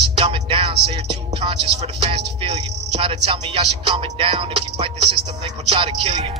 should dumb it down. Say you're too conscious for the fans to feel you. Try to tell me I should calm it down. If you fight the system, they gon' try to kill you.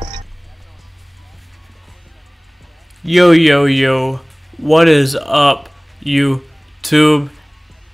Yo, yo, yo. What is up, YouTube?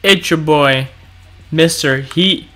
It's your boy, Mr. Heat,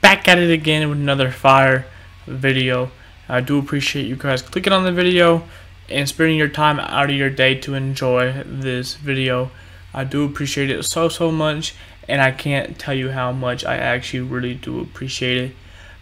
back at it again with another fire video. I do appreciate you guys clicking on the video and spending your time out of your day to enjoy this video. I do appreciate it so, so much, and I can't tell you how much I actually really do appreciate it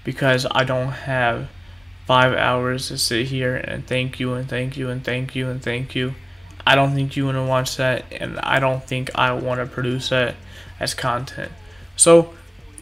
because I don't have five hours to sit here and thank you and thank you and thank you and thank you. I don't think you want to watch that, and I don't think I want to produce that as content. So,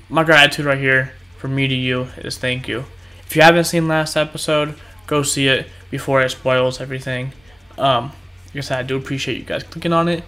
my gratitude right here from me to you is thank you. If you haven't seen last episode, go see it before it spoils everything. Um, like I said, I do appreciate you guys clicking on it,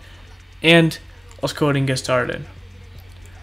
and let's go ahead and get started.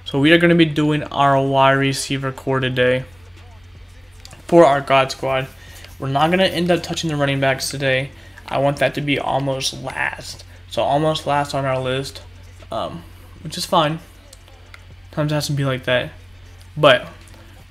So we are going to be doing our wide receiver core today for our God Squad. We're not going to end up touching the running backs today. I want that to be almost last. So almost last on our list, um, which is fine. Times has to be like that. But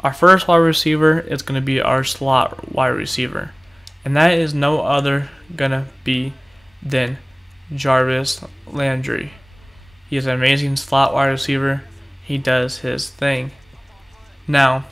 our first wide receiver is going to be our slot wide receiver. And that is no other going to be than Jarvis Landry. He is an amazing slot wide receiver. He does his thing. Now,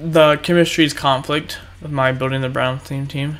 the chemistry's conflict with my building the Brown theme team.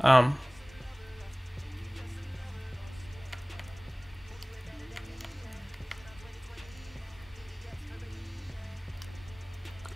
Um,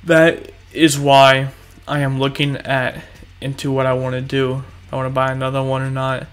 that is why I am looking at into what I want to do. I want to buy another one or not.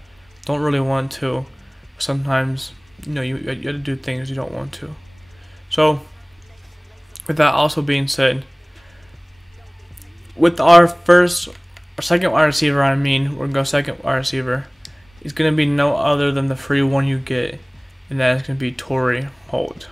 Don't really want to. Sometimes, you know, you, you got to do things you don't want to. So, with that also being said, with our first our second wide receiver, I mean, we're gonna go second wide receiver. It's gonna be no other than the free one you get, and that is gonna be Torry Holt.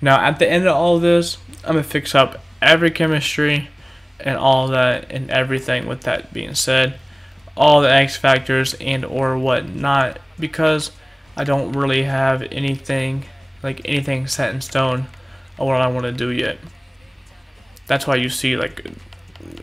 Now, at the end of all of this, I'm gonna fix up every chemistry and all that and everything. With that being said, all the X factors and or whatnot, because I don't really have anything like anything set in stone of what I want to do yet. That's why you see like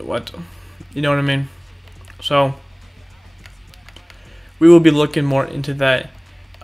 what you know what I mean. So we will be looking more into that.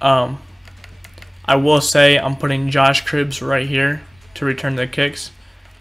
Um, I will say I'm putting Josh Cribbs right here to return the kicks.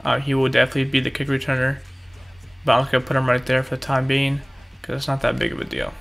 Uh, he will definitely be the kick returner, but I'm gonna put him right there for the time being because it's not that big of a deal.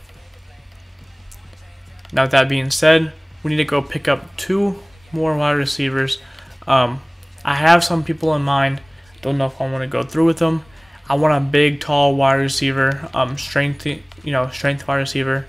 Now, with that being said, we need to go pick up two more wide receivers. Um, I have some people in mind. Don't know if I want to go through with them. I want a big, tall wide receiver, um, strength, you know, strength wide receiver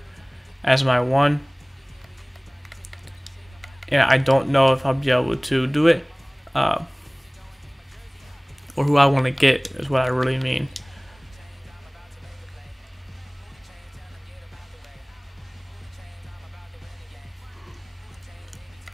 as my one. And I don't know if I'll be able to do it, uh, or who I want to get is what I really mean.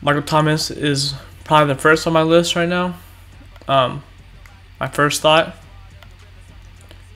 Michael Thomas is probably the first on my list right now. Um, my first thought.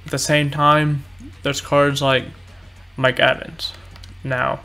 At the same time, there's cards like Mike Evans. Now,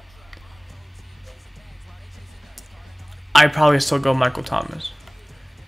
I probably still go Michael Thomas.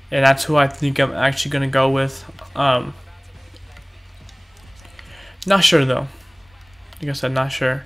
And that's who I think I'm actually going to go with. Um, not sure though. Like I said, not sure.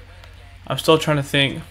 I'm still trying to think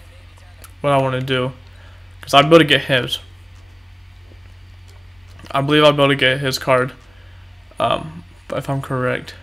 what I want to do. Because I'll be able to get his. I believe I'll be able to get his card. Um, if I'm correct.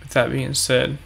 With that being said.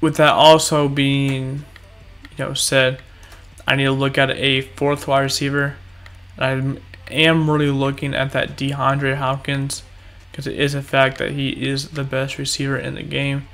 With that also being, you know, said, I need to look at a fourth wide receiver. I am really looking at that DeAndre Hopkins because it is a fact that he is the best receiver in the game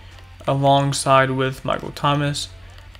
alongside with Michael Thomas.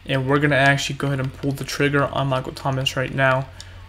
And we're going to actually go ahead and pull the trigger on Michael Thomas right now.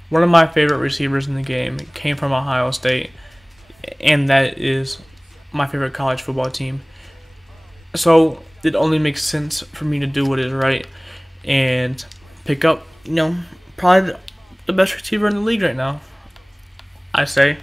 One of my favorite receivers in the game came from Ohio State, and that is my favorite college football team. So it only makes sense for me to do what is right and pick up, you know, probably the best receiver in the league right now. I say.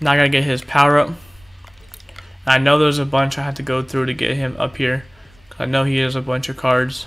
Not going to get his power up. I know there's a bunch I have to go through to get him up here. I know he has a bunch of cards.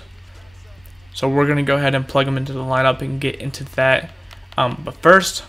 So we're going to go ahead and plug him into the lineup and get into that. Um, but first,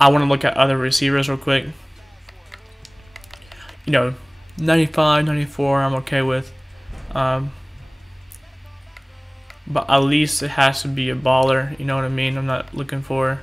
I want to look at other receivers real quick. You know, 95, 94, I'm okay with. Um, but at least it has to be a baller. You know what I mean? I'm not looking for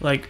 like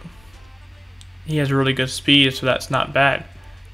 he has really good speed, so that's not bad.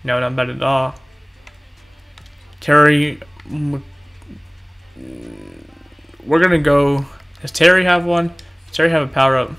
No, not bad at all. Terry, we're gonna go. Does Terry have one? Does Terry have a power up?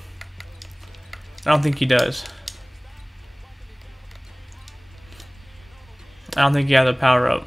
I don't think he does. I don't think he has a power up.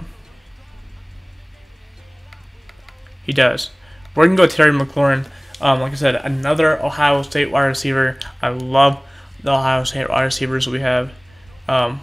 He does. We're to go Terry McLaurin. Um, like I said, another Ohio State wide receiver. I love the Ohio State wide receivers we have. Um,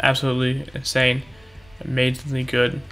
absolutely insane. Amazingly good.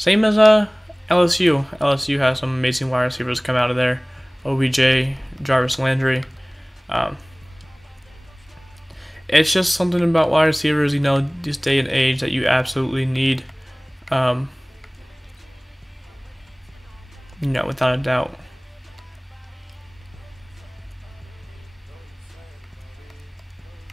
Same as uh, LSU. LSU has some amazing wide receivers come out of there. OBJ, Jarvis Landry. Um, it's just something about wide receivers, you know, this day and age that you absolutely need. Um, you know, without a doubt.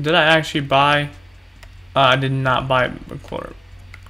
Did I actually buy? Uh, I did not buy McLaurin,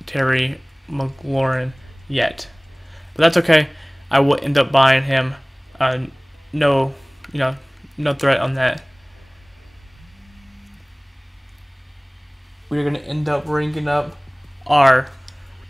Terry McLaurin yet, but that's okay. I will end up buying him. Uh, no, you know, no threat on that. We're gonna end up ringing up our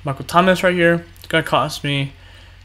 Michael Thomas right here. It's gonna cost me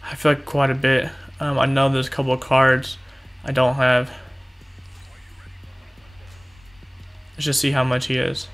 I feel like quite a bit. Um, I know there's a couple of cards I don't have. Let's just see how much he is.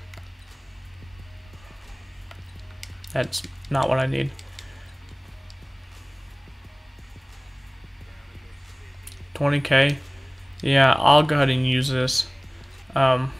That's not what I need. 20k. Yeah, I'll go ahead and use this. Um,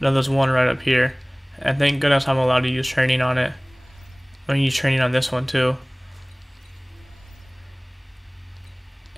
now there's one right up here. And thank goodness I'm allowed to use training on it. I'm going to use training on this one too.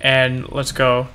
and let's go.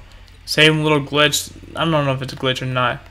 Same little glitch. I don't know if it's a glitch or not,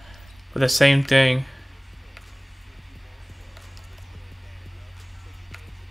but the same thing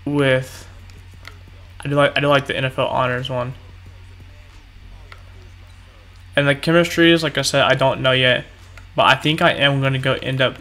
with. I do like I do like the NFL honors one. And the chemistry is like I said, I don't know yet, but I think I am gonna go end up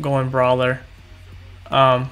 going brawler. Um,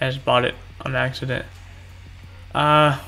I just bought it on accident. Uh.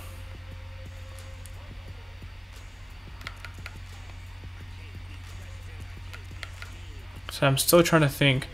So I'm still trying to think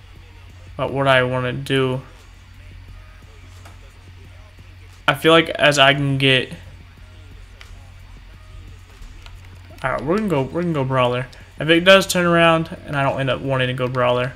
about what I want to do. I feel like as I can get Alright, we're gonna go we're gonna go brawler. If it does turn around and I don't end up wanting to go brawler,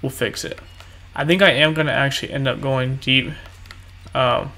we'll fix it. I think I am gonna actually end up going deep um,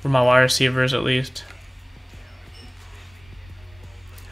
for my wide receivers at least.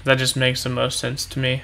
That just makes the most sense to me.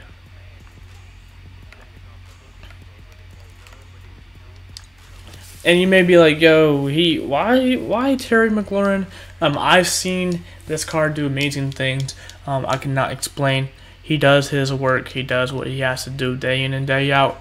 And you may be like, yo, he why why Terry McLaurin? Um, I've seen this card do amazing things. Um, I cannot explain. He does his work. He does what he has to do day in and day out.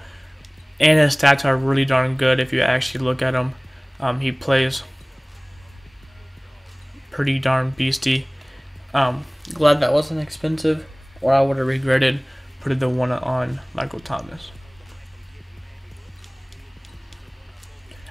And his stats are really darn good if you actually look at him. Um, he plays pretty darn beasty. Um, glad that wasn't expensive, or I would have regretted putting the one on Michael Thomas.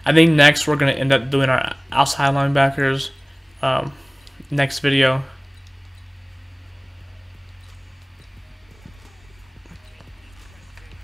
I think next we're going to end up doing our outside linebackers um, next video.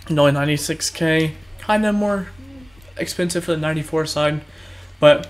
No, 96k, kind of more expensive for the 94 side, but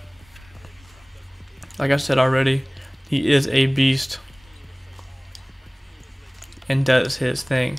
like I said already, he is a beast and does his thing.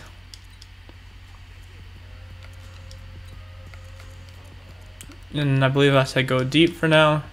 And I believe I said go deep for now.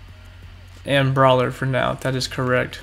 And brawler for now. That is correct.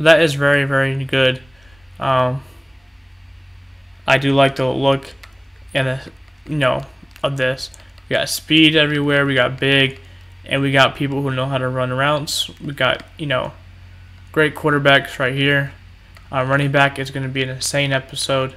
That is very, very good. Um, I do like the look and the, you know, of this. We got speed everywhere. We got big. And we got people who know how to run routes. We got, you know, great quarterbacks right here. Uh, running back is going to be an insane episode.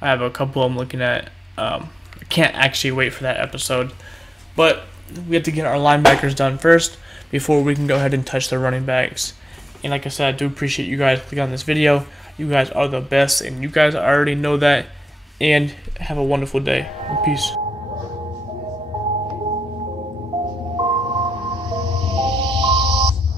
I have a couple I'm looking at Um, I can't actually wait for that episode. But we have to get our linebackers done first before we can go ahead and touch the running backs. And like I said, I do appreciate you guys clicking on this video. You guys are the best, and you guys already know that. And have a wonderful day. Peace.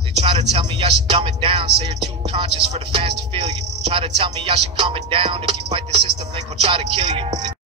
They try to tell me I should dumb it down, say you're too conscious for the fans to feel you. Try to tell me I should calm it down. If you fight the system, they gon' try to kill you.